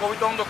Covid-19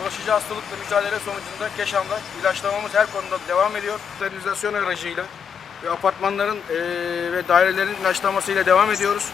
bulaşıcı hastalıkla mücadele sonucunda Keşan'da ilaçlamamız her konuda devam ediyor. Sterilizasyon aracıyla ve apartmanların eee, ve dairelerin ilaçlamasıyla devam ediyoruz.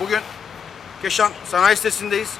Bugün Keşan sanayi sitesindeyiz.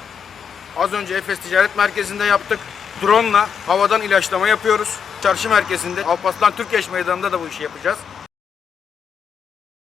Az önce Efes Ticaret Merkezi'nde yaptık. Drone'la havadan ilaçlama yapıyoruz. Çarşı merkezinde Alparslan Türkeş Meydanı'nda da bu işi yapacağız.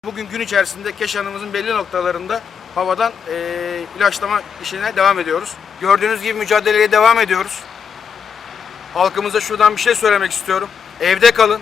Bugün gün içerisinde Keşan'ımızın belli noktalarında havadan eee, ilaçlama işine devam ediyoruz. Gördüğünüz gibi mücadeleye devam ediyoruz. Halkımıza şuradan bir şey söylemek istiyorum. Evde kalın.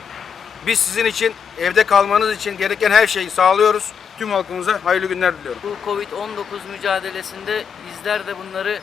Biz sizin için, evde kalmanız için gereken her şeyi sağlıyoruz. Tüm halkımıza hayırlı günler diliyorum. Bu Covid-19 mücadelesinde bizler de bunları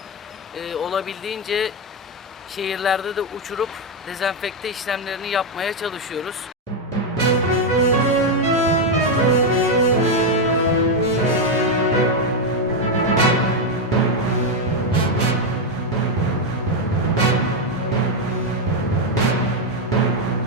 e, olabildiğince şehirlerde de uçurup dezenfekte işlemlerini yapmaya çalışıyoruz.